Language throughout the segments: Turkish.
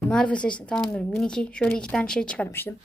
Marfa seçtim tamamdır. 1002 şöyle iki tane şey çıkartmıştım.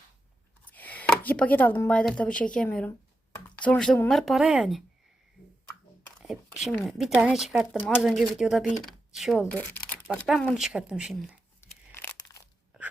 İki paket aldım. Bayrak tabii çekemiyorum. Sonuçta bunlar para yani. E, Şimdi bir tane çıkarttım. Az önce videoda bir şey oldu. Bak ben bunu çıkarttım şimdi.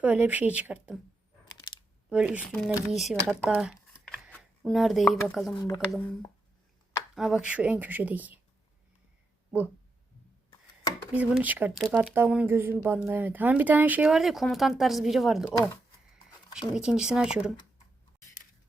Şöyle bir şey çıkarttım. Böyle üstünde giysi var. Hatta bu nerede iyi bakalım bakalım. Ha bak şu en köşedeki. Bu. Biz bunu çıkarttık. Hatta bunun gözün bandı evet. Hani bir tane şey vardı ya komutan tarzı biri vardı o. Şimdi ikincisini açıyorum.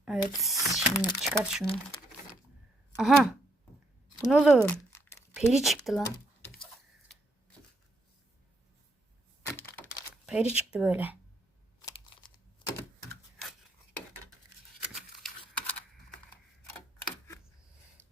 Evet şimdi çıkart şunu. Aha. Bu ne oğlum? Peri çıktı lan. Peri çıktı böyle.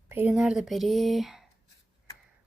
Peri nerede peri?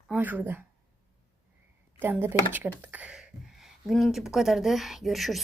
Aa şurada. Tane de peri çıkarttık. Gününki bu kadardı. Görüşürüz.